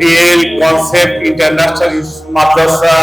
রাজীম বিসমিল্লাহির রহমানির রহিম আল ইয়াহসাবুল্লাযিনা ইয়ালামুনা ওয়াল্লাযিনা লা ইয়ালামুন সাদাকাল্লাহুল আযীম real concept international madrasa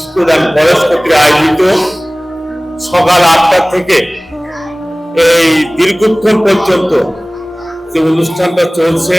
school and college কর্তৃক আয়োজিত সকাল আটটা থেকে এই দীর্ঘক্ষণ পর্যন্ত যে অনুষ্ঠানটা চলছে,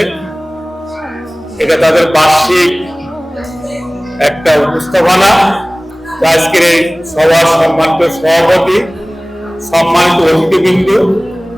এটা তাদের বার্ষিক একটা উপস্থাপনা। আজকের এই সভার সম্মানিত সভাপতি, সম্মানিত অতিথিবৃন্দ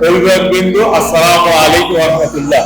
অভিভাবকবৃন্দ আসসালামু আলাইকুম রহমতুল্লাহ।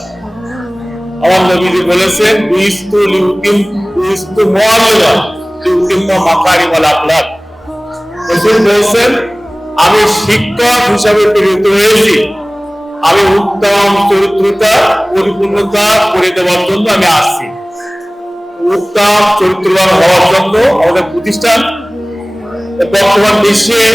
আমার নবীজি বলেছেন দুইস্তু লিউতিম দুইস্তু মুআল্লিমা লিউতিম মাকারিমাল আখলাক। রাসূল বলেছেন, আমি শিক্ষক হিসাবে প্রেরিত হয়েছি। আমি উত্তম চরিত্রতা, পরিপূর্ণতা করে দেওয়ার জন্য আমি আসছি। উত্তম চরিত্রবান হওয়ার জন্য আমাদের প্রতিষ্ঠান বর্তমান বিশ্বে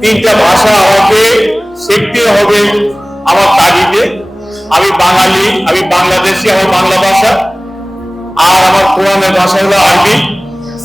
তিনটা ভাষা আমাকে শিখতে হবে আমার তাগিদে। আমি বাঙালি, আমি বাংলাদেশি, আমার বাংলা ভাষা। আর আমার কোরআনের ভাষা হলো আরবি,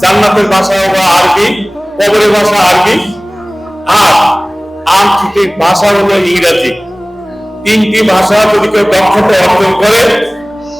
জান্নাতের ভাষা হলো আরবি, কবরের ভাষা আরবি। আর আন্তর্জাতিক ভাষা হলো ইংরেজি। তিনটি ভাষা যদি কেউ দক্ষতা অর্জন করে,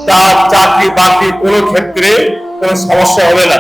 তার চাকরি বাকরি কোনো ক্ষেত্রে কোনো সমস্যা হবে না।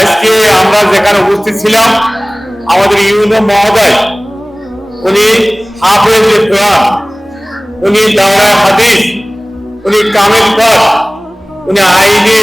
আজকে আমরা যেখানে উপস্থিত ছিলাম, আমাদের ইউনো মহোদয়, উনি হাফেজ কোরআন উনি দাওরা হাদিস, উনি কামেল পাস উনি আইনে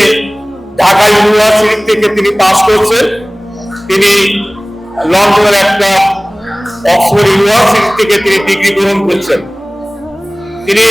ঢাকা ইউনিভার্সিটি থেকে তিনি পাস করছেন। তিনি লন্ডনের একটা অক্সফোর্ড ইউনিভার্সিটি থেকে তিনি ডিগ্রি গ্রহণ করছেন। তিনি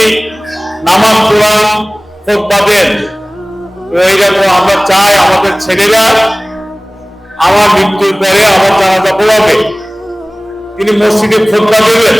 নামাজ কোরআন খোদবা দেন এইরকম আমরা চাই আমাদের ছেলেরা আমার মৃত্যুর পরে আমার জানাজা পড়াবে। তিনি মসজিদে খোদবা দেবেন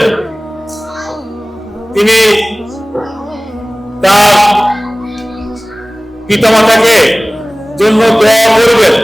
তিনি তার পিতামাতাকে জন্য দোয়া করবেন।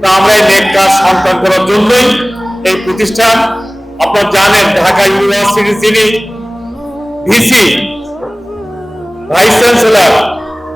তা আমরা এই নেক কাজ সন্তান করার জন্যই এই প্রতিষ্ঠান। আপনারা জানেন, ঢাকা ইউনিভার্সিটি যিনি VC, vice chancellor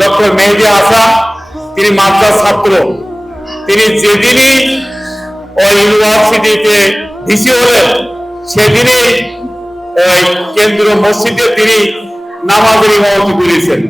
doctor Mehedi Hasan তিনি মাদ্রাস ছাত্র। তিনি যেদিনই ওই ইউনিভার্সিটিতে ভিসি হলেন, সেদিনই ওই কেন্দ্রীয় মসজিদে তিনি নামাজের ইমামতি করেছেন।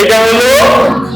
এটা হলো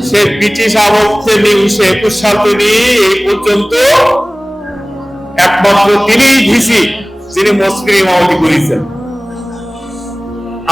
সে ব্রিটিশ আমল থেকে উনিশশো একুশ সাল থেকে এই পর্যন্ত একমাত্র তিনিই ভিসি, যিনি মসজিদের ইমামতি করেছেন।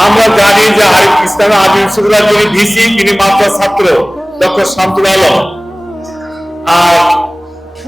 আমরা জানি যে আরিফ ইসলাম আজিম সুগুলা যিনি ভিসি, তিনি মাদ্রাস ছাত্র, ডক্টর শামতুল আলম। আর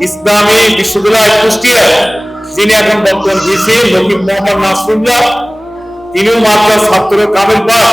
ইসলামী বিশ্ববিদ্যালয় কুষ্টিয়া যিনি এখন বর্তমান ভিসি লকিম মোহাম্মদ নাসরুল্লাহ তিনিও মাদ্রাস ছাত্র কামেল পাস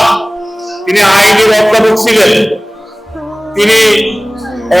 তিনি আইনের অধ্যাপক ছিলেন। তিনি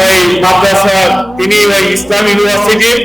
ওই মাদ্রাসা তিনি ওই ইসলাম ইউনিভার্সিটির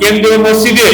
কেন্দ্রীয় মসজিদে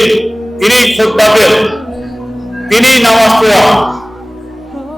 তিনি খোদ্া দেন তিনি নামাজ পড়া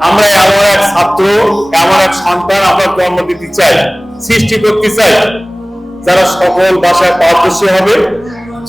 আমরা এমন এক ছাত্র, এমন এক সন্তান আমরা জন্ম দিতে চাই, সৃষ্টি করতে চাই, যারা সকল ভাষায় পারদর্শী হবে,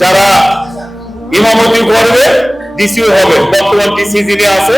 যারা ইমামতি করবে, ডিসিও হবে। বর্তমান ডিসি যিনি আছে,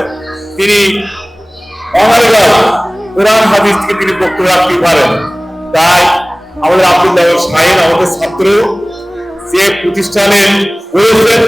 তিনি অনারেবল কোরআন হাদিস থেকে তিনি বক্তব্য রাখতে পারেন। তাই আমাদের আব্দুল্লাহ শাহিন, আমাদের ছাত্র, যে প্রতিষ্ঠানে রয়েছেন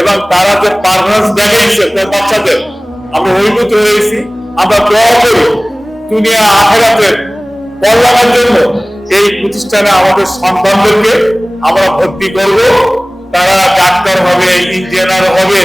এবং তারা যে পারফরমেন্স দেখাইছে তার বাচ্চাদের, আমরা অভিভূত হয়েছি আমরা দোয়া করি দুনিয়া আখেরাতের কল্যাণের জন্য এই প্রতিষ্ঠানে আমাদের সন্তানদেরকে আমরা ভর্তি করব। তারা ডাক্তার হবে ইঞ্জিনিয়ার হবে,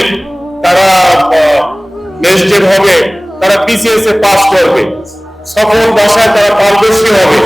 তারা ম্যাজিস্ট্রেট হবে, তারা বিসিএস এ পাস করবে। সকল ভাষায় তারা পারদর্শী হবে।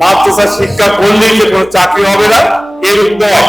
মাদ্রাসা শিক্ষা করলেই যে কোনো চাকরি হবে না, এরূপ নয়।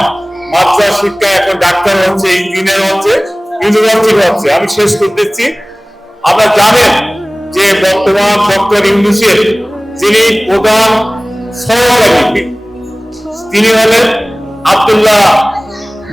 মাদ্রাসা শিক্ষা এখন ডাক্তার হচ্ছে ইঞ্জিনিয়ার হচ্ছে ইউনিভার্সিটি হচ্ছে। আমি শেষ করতেছি আপনারা জানেন যে বর্তমান ডক্টর ইউনুসের যিনি প্রধান সহকারী তিনি হলেন আব্দুল্লাহ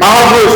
মাহবুস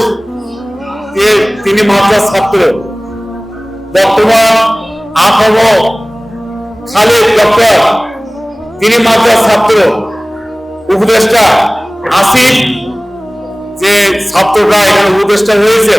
তিনি মাদ্রাস ছাত্র। বর্তমান আহম খালেদ ডক্টর, তিনি মাদ্রাস ছাত্র। উপদেষ্টা আসিফ, যে ছাত্ররা এখানে উপদেষ্টা হয়েছে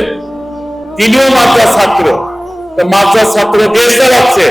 তিনিও মাদ্রাস ছাত্র। তো মাদ্রাস ছাত্র দেশ চালাচ্ছে।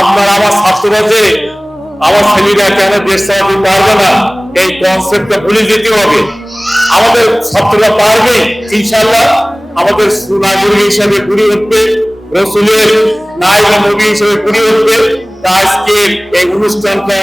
আপনার আমার ছাত্ররা যে আমার ছেলেরা কেন দেশ চালাতে পারবে না? এই কনসেপ্টটা ভুলে যেতে হবে। আমাদের ছাত্ররা পারবে ইনশাল্লাহ আমাদের সুনাগরিক হিসাবে ঘুরে উঠবে, রসুলের নায়ক নবী হিসেবে ঘুরে উঠবে। আজকে এই অনুষ্ঠানটা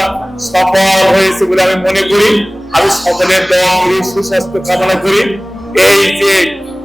সফল হয়েছে বলে আমি মনে করি। আমি সকলের দোয়া সুস্বাস্থ্য কামনা করি। এই যে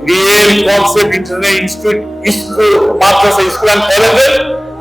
real concept internet institute school, madrasa, school and কলেজে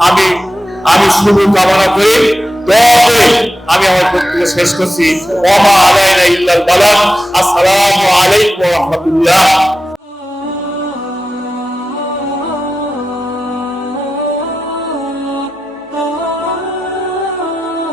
আমি আমি শুভ কামনা করি, দোয়া আমি আমার বক্তব্য শেষ করছি। ওমা আলাইনা ইল্লাল বালাগ। আসসালামু আলাইকুম ওয়া রাহমাতুল্লাহ।